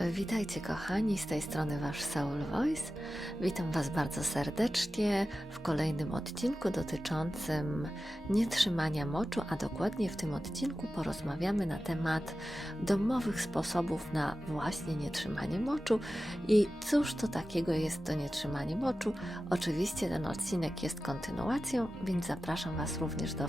Witajcie kochani, z tej strony Wasz Soul Voice. Witam Was bardzo serdecznie w kolejnym odcinku dotyczącym nietrzymania moczu, a dokładnie w tym odcinku porozmawiamy na temat domowych sposobów na właśnie nietrzymanie moczu i cóż to takiego jest to nietrzymanie moczu. Oczywiście ten odcinek jest kontynuacją, więc zapraszam Was również do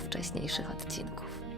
wcześniejszych odcinków.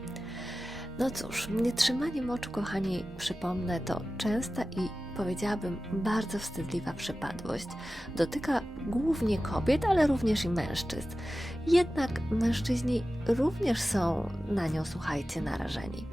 No cóż, nietrzymanie moczu, kochani, przypomnę, to częsta i powiedziałabym bardzo wstydliwa przypadłość. Dotyka głównie kobiet, ale również i mężczyzn. Jednak mężczyźni również są na nią, słuchajcie, narażeni.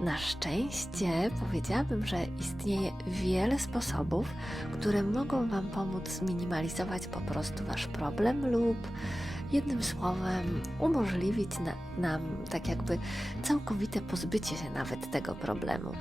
Na szczęście powiedziałabym, że istnieje wiele sposobów, które mogą Wam pomóc zminimalizować po prostu Wasz problem lub jednym słowem umożliwić na, nam tak jakby całkowite pozbycie się nawet tego problemu.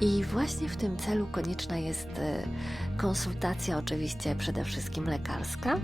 I właśnie w tym celu konieczna jest e, konsultacja, oczywiście przede wszystkim lekarska,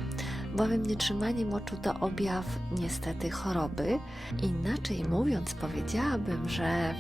bowiem nietrzymanie moczu to objaw niestety choroby. Inaczej mówiąc, powiedziałabym, że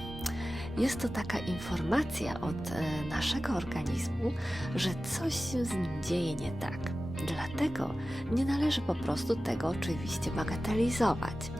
jest to taka informacja od e, naszego organizmu, że coś się z nim dzieje nie tak. Dlatego nie należy po prostu tego oczywiście bagatelizować.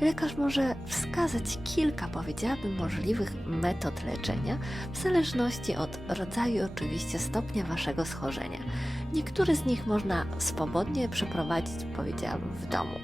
Lekarz może wskazać kilka, powiedziałabym, możliwych metod leczenia, w zależności od rodzaju oczywiście stopnia Waszego schorzenia. Niektóre z nich można swobodnie przeprowadzić, powiedziałabym, w domu.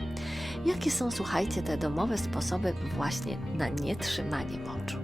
Jakie są, słuchajcie, te domowe sposoby właśnie na nietrzymanie moczu?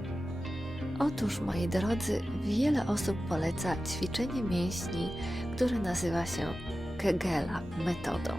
Otóż, moi drodzy, wiele osób poleca ćwiczenie mięśni, które nazywa się Kegela metodą.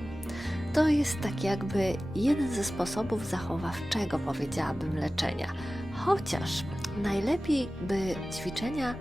To jest tak jakby jeden ze sposobów zachowawczego, powiedziałabym, leczenia. Chociaż najlepiej by ćwiczenia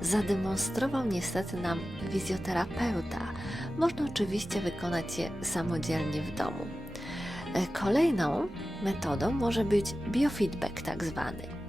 zademonstrował niestety nam fizjoterapeuta. Można oczywiście wykonać je samodzielnie w domu. E, Kolejną metodą może być biofeedback tak zwany.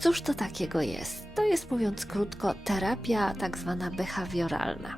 Cóż to takiego jest? To jest mówiąc krótko terapia tak zwana behawioralna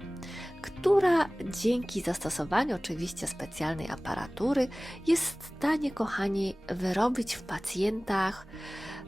która dzięki zastosowaniu oczywiście specjalnej aparatury jest w stanie, kochani, wyrobić w pacjentach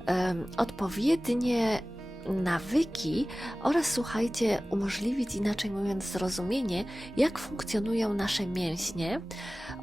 um, odpowiednie nawyki oraz, słuchajcie, umożliwić inaczej mówiąc zrozumienie, jak funkcjonują nasze mięśnie,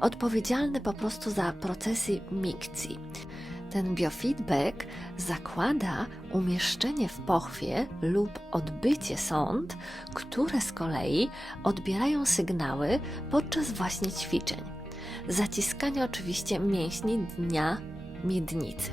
odpowiedzialne po prostu za procesy mikcji. Ten biofeedback zakłada umieszczenie w pochwie lub odbycie sąd, które z kolei odbierają sygnały podczas właśnie ćwiczeń. Zaciskanie oczywiście mięśni dnia miednicy.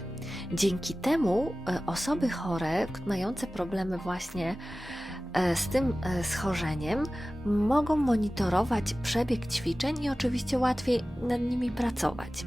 Dzięki temu e, osoby chore, mające problemy właśnie e, z tym e, schorzeniem, mogą monitorować przebieg ćwiczeń i oczywiście łatwiej nad nimi pracować.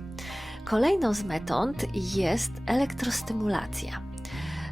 Kolejną z metod jest elektrostymulacja.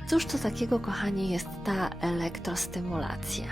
Cóż to takiego, kochani, jest ta elektrostymulacja?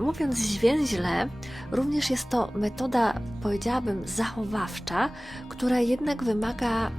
Mówiąc zwięźle, również jest to metoda, powiedziałabym, zachowawcza, która jednak wymaga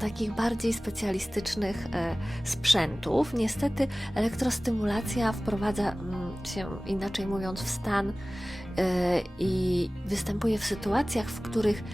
takich bardziej specjalistycznych e, sprzętów. Niestety elektrostymulacja wprowadza mm, się, inaczej mówiąc, w stan e, i występuje w sytuacjach, w których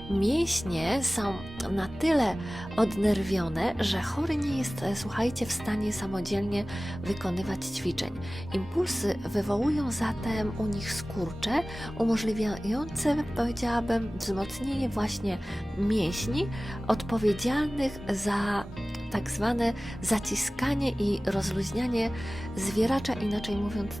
mięśnie są na tyle odnerwione, że chory nie jest, e, słuchajcie, w stanie samodzielnie wykonywać ćwiczeń. Impulsy wywołują zatem u nich skurcze, umożliwiające, powiedziałabym, wzmocnienie właśnie mięśni odpowiedzialnych za tak zwane zaciskanie i rozluźnianie zwieracza, inaczej mówiąc,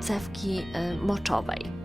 cewki e, moczowej.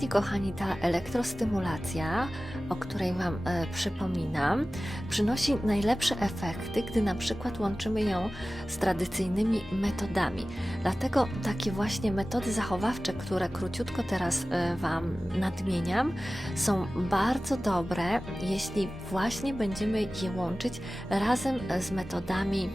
I kochani, ta elektrostymulacja, o której Wam e, przypominam, przynosi najlepsze efekty, gdy na przykład łączymy ją z tradycyjnymi metodami. Dlatego takie właśnie metody zachowawcze, które króciutko teraz e, Wam nadmieniam, są bardzo dobre, jeśli właśnie będziemy je łączyć razem z metodami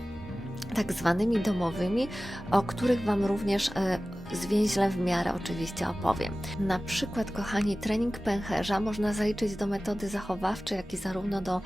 tak zwanymi domowymi, o których Wam również e, zwięźle w miarę oczywiście opowiem. Na przykład, kochani, trening pęcherza można zaliczyć do metody zachowawczej, jak i zarówno do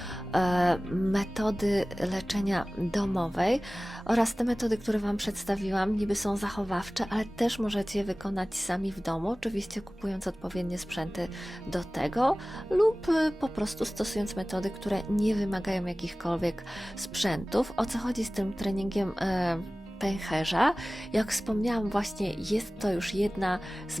e, metody leczenia domowej oraz te metody, które Wam przedstawiłam, niby są zachowawcze, ale też możecie je wykonać sami w domu, oczywiście kupując odpowiednie sprzęty do tego lub e, po prostu stosując metody, które nie wymagają jakichkolwiek sprzętów. O co chodzi z tym treningiem? E, pęcherza. Jak wspomniałam, właśnie jest to już jedna z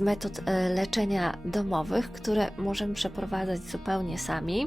metod e, leczenia domowych, które możemy przeprowadzać zupełnie sami,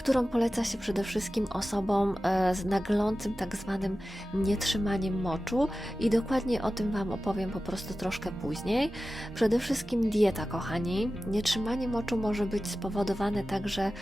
którą poleca się przede wszystkim osobom e, z naglącym tak zwanym nietrzymaniem moczu i dokładnie o tym Wam opowiem po prostu troszkę później. Przede wszystkim dieta, kochani. Nietrzymanie moczu może być spowodowane także,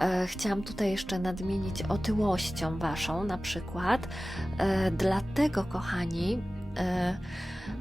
e, chciałam tutaj jeszcze nadmienić, otyłością Waszą na przykład. E, dlatego, kochani, e,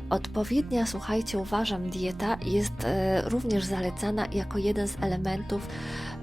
Odpowiednia, słuchajcie, uważam, dieta jest e, również zalecana jako jeden z elementów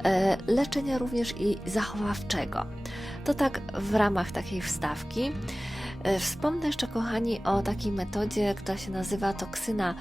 e, leczenia również i zachowawczego. To tak w ramach takiej wstawki. Wspomnę jeszcze, kochani, o takiej metodzie, która się nazywa toksyna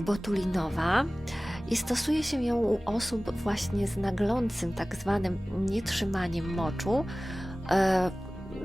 botulinowa i stosuje się ją u osób właśnie z naglącym tak zwanym nietrzymaniem moczu.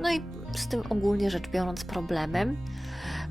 No i z tym ogólnie rzecz biorąc problemem.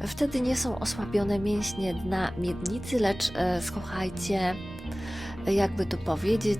Wtedy nie są osłabione mięśnie dna miednicy, lecz e, słuchajcie, jakby to powiedzieć,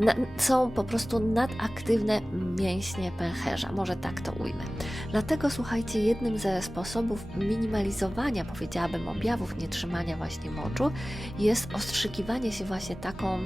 na, są po prostu nadaktywne mięśnie pęcherza, może tak to ujmę. Dlatego słuchajcie, jednym ze sposobów minimalizowania, powiedziałabym, objawów nietrzymania właśnie moczu jest ostrzykiwanie się właśnie taką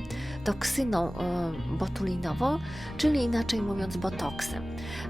toksyną y, botulinową, czyli inaczej mówiąc botoksem.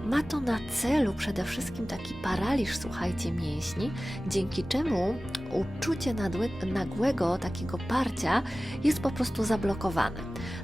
Ma to na celu przede wszystkim taki paraliż, słuchajcie, mięśni, dzięki czemu uczucie nadłe, nagłego takiego parcia jest po prostu zablokowane.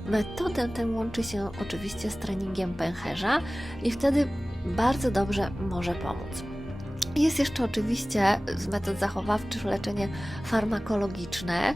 Metodę tę łączy się oczywiście z treningiem pęcherza i wtedy bardzo dobrze może pomóc. Jest jeszcze oczywiście z metod zachowawczych leczenie farmakologiczne.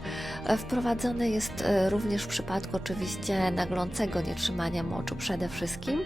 Wprowadzone jest e, również w przypadku oczywiście naglącego nietrzymania moczu przede wszystkim.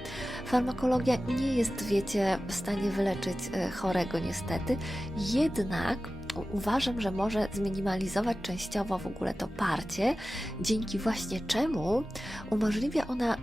Farmakologia nie jest, wiecie, w stanie wyleczyć e, chorego niestety, jednak uważam, że może zminimalizować częściowo w ogóle to parcie, dzięki właśnie czemu umożliwia ona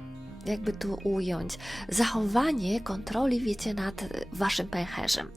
jakby tu ująć, zachowanie kontroli, wiecie, nad waszym pęcherzem.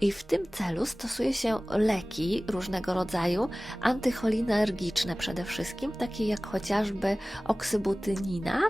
I w tym celu stosuje się leki różnego rodzaju, antycholinergiczne przede wszystkim, takie jak chociażby oksybutynina,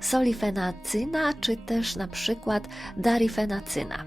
solifenacyna, czy też na przykład darifenacyna.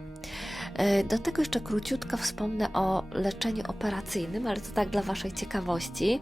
E, Do tego jeszcze króciutko wspomnę o leczeniu operacyjnym, ale to tak dla Waszej ciekawości.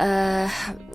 E,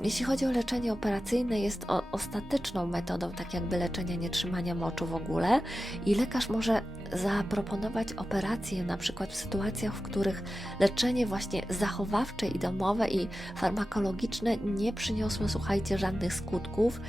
Jeśli chodzi o leczenie operacyjne, jest ostateczną metodą, tak jakby leczenia nietrzymania moczu w ogóle, i lekarz może zaproponować operację, na przykład w sytuacjach, w których leczenie właśnie zachowawcze i domowe i farmakologiczne nie przyniosło, słuchajcie, żadnych skutków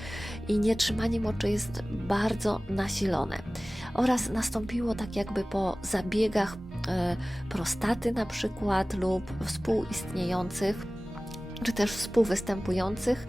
i nietrzymanie moczu jest bardzo nasilone. Oraz nastąpiło tak jakby po zabiegach e, prostaty na przykład lub współistniejących czy też współwystępujących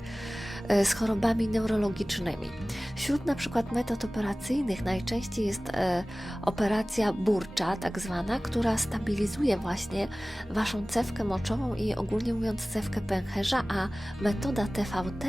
z chorobami neurologicznymi. Wśród na przykład metod operacyjnych najczęściej jest e, operacja burcza, tak zwana, która stabilizuje właśnie waszą cewkę moczową i ogólnie mówiąc cewkę pęcherza, a metoda TVT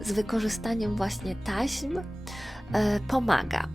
z wykorzystaniem właśnie taśm e, pomaga.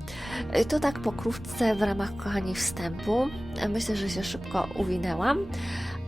E, To tak pokrótce w ramach kochani wstępu. E, Myślę, że się szybko uwinęłam.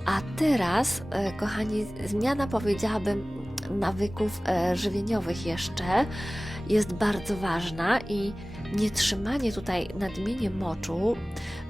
A teraz, e, kochani, zmiana powiedziałabym nawyków e, żywieniowych jeszcze jest bardzo ważna i nietrzymanie tutaj nadmienie moczu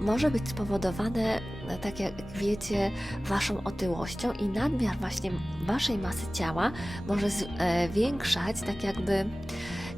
może być spowodowane, e, tak jak wiecie, waszą otyłością i nadmiar właśnie waszej masy ciała może zwiększać tak jakby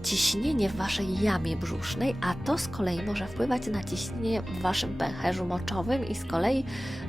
ciśnienie w waszej jamie brzusznej, a to z kolei może wpływać na ciśnienie w waszym pęcherzu moczowym i z kolei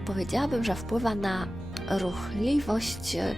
powiedziałabym, że wpływa na ruchliwość e,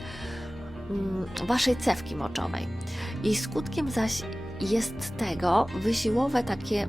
waszej cewki moczowej. I skutkiem zaś jest tego wysiłowe takie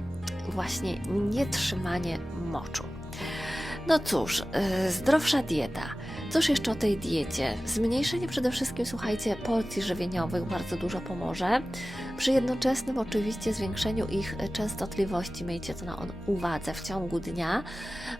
właśnie nietrzymanie moczu. No cóż, yy, zdrowsza dieta. Cóż jeszcze o tej diecie? Zmniejszenie przede wszystkim, słuchajcie, porcji żywieniowych bardzo dużo pomoże. Przy jednoczesnym oczywiście zwiększeniu ich częstotliwości, miejcie to na uwadze w ciągu dnia,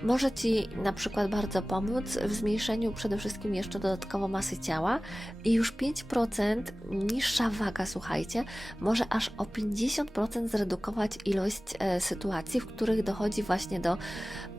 może Ci na przykład bardzo pomóc w zmniejszeniu przede wszystkim jeszcze dodatkowo masy ciała i już 5% niższa waga, słuchajcie, może aż o 50% zredukować ilość e, sytuacji, w których dochodzi właśnie do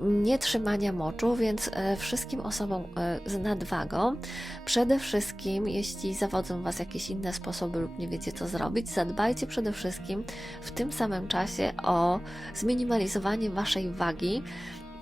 nietrzymania moczu, więc e, wszystkim osobom e, nadwagą, przede wszystkim jeśli zawodzą Was jakieś inne sposoby lub nie wiecie co zrobić, zadbajcie przede wszystkim w tym samym czasie o zminimalizowanie Waszej wagi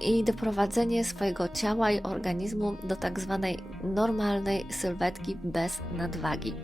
i doprowadzenie swojego ciała i organizmu do tak zwanej normalnej sylwetki bez nadwagi.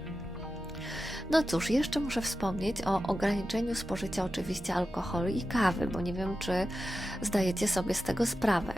No cóż, jeszcze muszę wspomnieć o ograniczeniu spożycia oczywiście alkoholu i kawy, bo nie wiem, czy zdajecie sobie z tego sprawę.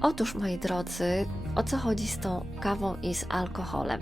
Otóż, moi drodzy, o co chodzi z tą kawą i z alkoholem?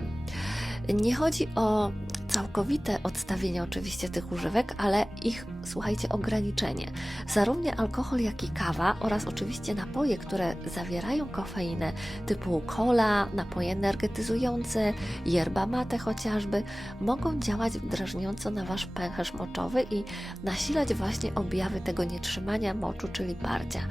Nie chodzi o całkowite odstawienie oczywiście tych używek, ale ich, słuchajcie, ograniczenie. Zarówno alkohol, jak i kawa oraz oczywiście napoje, które zawierają kofeinę, typu cola, napoje energetyzujące, yerba mate chociażby, mogą działać drażniąco na Wasz pęcherz moczowy i nasilać właśnie objawy tego nietrzymania moczu, czyli parcia.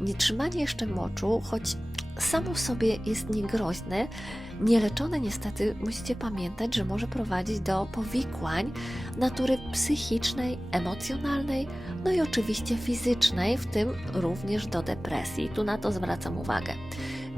Nietrzymanie jeszcze moczu, choć samo w sobie jest niegroźne, nieleczone niestety musicie pamiętać, że może prowadzić do powikłań natury psychicznej, emocjonalnej, no i oczywiście fizycznej, w tym również do depresji. Tu na to zwracam uwagę.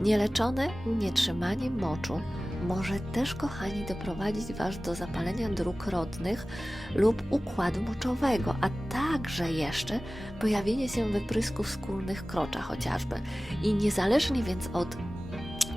Nieleczone nietrzymanie moczu może też, kochani, doprowadzić Was do zapalenia dróg rodnych lub układu moczowego, a także jeszcze pojawienie się wyprysków skórnych krocza chociażby. I niezależnie więc od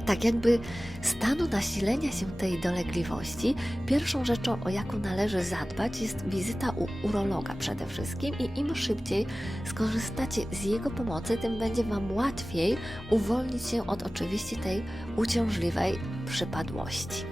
tak jakby stanu nasilenia się tej dolegliwości, pierwszą rzeczą, o jaką należy zadbać, jest wizyta u urologa przede wszystkim i im szybciej skorzystacie z jego pomocy, tym będzie Wam łatwiej uwolnić się od oczywiście tej uciążliwej przypadłości.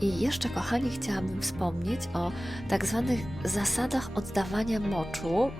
I jeszcze, kochani, chciałabym wspomnieć o tak zwanych zasadach oddawania moczu.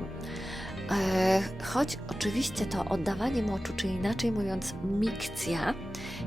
E, choć oczywiście to oddawanie moczu, czy inaczej mówiąc mikcja,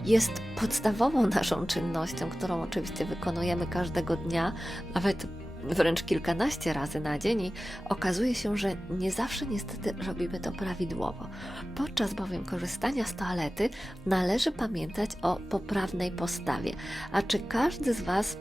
jest podstawową naszą czynnością, którą oczywiście wykonujemy każdego dnia, nawet wręcz kilkanaście razy na dzień i okazuje się, że nie zawsze niestety robimy to prawidłowo. Podczas bowiem korzystania z toalety należy pamiętać o poprawnej postawie. A czy każdy z Was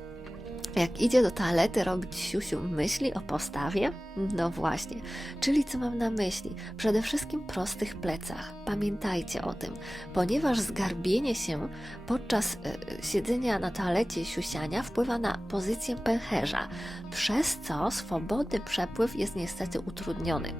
jak idzie do toalety robić siusiu, myśli o postawie? No właśnie, czyli co mam na myśli? Przede wszystkim prostych plecach. Pamiętajcie o tym, ponieważ zgarbienie się podczas y, siedzenia na toalecie i siusiania wpływa na pozycję pęcherza, przez co swobodny przepływ jest niestety utrudniony.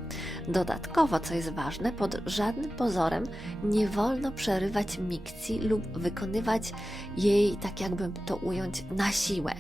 Dodatkowo, co jest ważne, pod żadnym pozorem nie wolno przerywać mikcji lub wykonywać jej, tak jakbym to ująć, na siłę.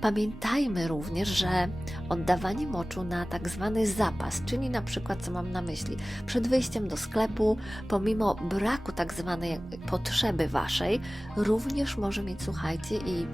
Pamiętajmy również, że oddawanie moczu na tak zwany zapas, czyli na przykład, co mam na myśli, przed wyjściem do sklepu, pomimo braku tak zwanej potrzeby waszej, również może mieć, słuchajcie, i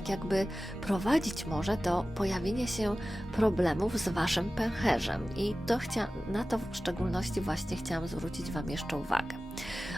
tak jakby prowadzić może do pojawienia się problemów z waszym pęcherzem. I to chcia, na to w szczególności właśnie chciałam zwrócić Wam jeszcze uwagę.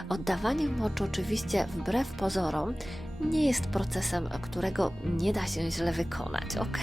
Oddawanie moczu oczywiście wbrew pozorom nie jest procesem, którego nie da się źle wykonać. Ok,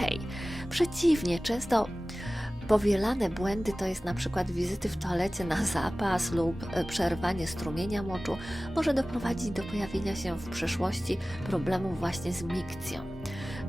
przeciwnie, często Powielane błędy to jest na przykład wizyty w toalecie na zapas lub e, przerwanie strumienia moczu może doprowadzić do pojawienia się w przyszłości problemów właśnie z mikcją.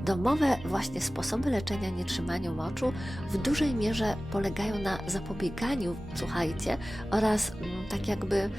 Domowe właśnie sposoby leczenia nietrzymania moczu w dużej mierze polegają na zapobieganiu, słuchajcie, oraz mm, tak jakby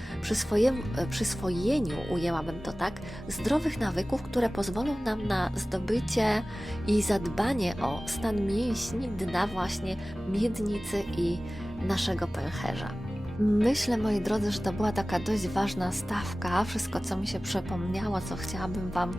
przyswojeniu, ujęłabym to tak, zdrowych nawyków, które pozwolą nam na zdobycie i zadbanie o stan mięśni, dna właśnie miednicy i naszego pęcherza. Myślę, moi drodzy, że to była taka dość ważna stawka. Wszystko, co mi się przypomniało, co chciałabym Wam e,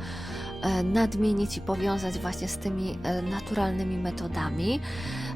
nadmienić i powiązać właśnie z tymi e, naturalnymi metodami.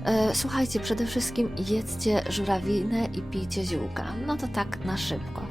E, słuchajcie, przede wszystkim jedzcie żurawinę i pijcie ziółka. No to tak na szybko.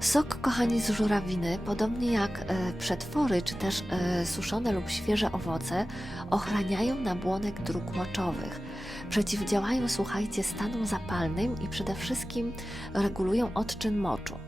Sok, kochani, z żurawiny, podobnie jak przetwory, czy też suszone lub świeże owoce, ochraniają nabłonek dróg moczowych. Przeciwdziałają, słuchajcie, stanom zapalnym i przede wszystkim regulują odczyn moczu.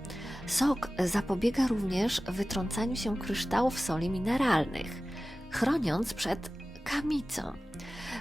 Sok zapobiega również wytrącaniu się kryształów soli mineralnych, chroniąc przed kamicą.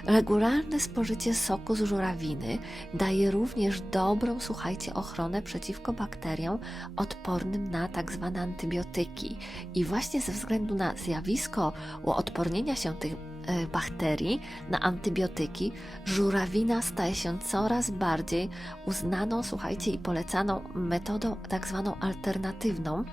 Regularne spożycie soku z żurawiny daje również dobrą, słuchajcie, ochronę przeciwko bakteriom odpornym na tak zwane antybiotyki. I właśnie ze względu na zjawisko uodpornienia się tych bakterii na antybiotyki, żurawina staje się coraz bardziej uznaną, słuchajcie, i polecaną metodą tak zwaną alternatywną,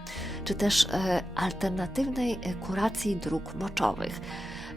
czy też e, alternatywnej kuracji dróg moczowych.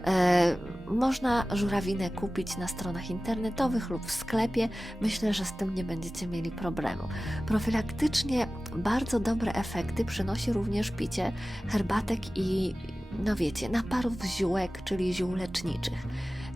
E, można żurawinę kupić na stronach internetowych lub w sklepie. Myślę, że z tym nie będziecie mieli problemu. Profilaktycznie bardzo dobre efekty przynosi również picie herbatek i, no wiecie, naparów ziółek, czyli ziół leczniczych.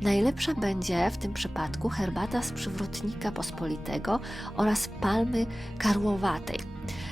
Najlepsza będzie w tym przypadku herbata z przywrotnika pospolitego oraz palmy karłowatej.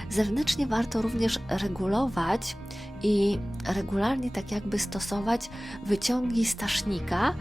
Zewnętrznie warto również regulować i regularnie tak jakby stosować wyciągi stasznika,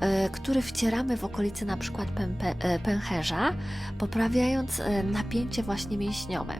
e, który wcieramy w okolicy na przykład e, pęcherza, poprawiając e, napięcie właśnie mięśniowe.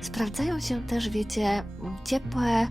Sprawdzają się też, wiecie, ciepłe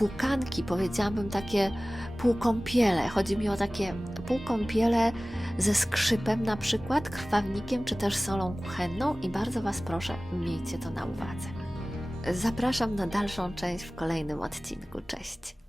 płukanki, powiedziałabym takie półkąpiele. Chodzi mi o takie półkąpiele ze skrzypem na przykład, krwawnikiem czy też solą kuchenną i bardzo Was proszę, miejcie to na uwadze. Zapraszam na dalszą część w kolejnym odcinku. Cześć!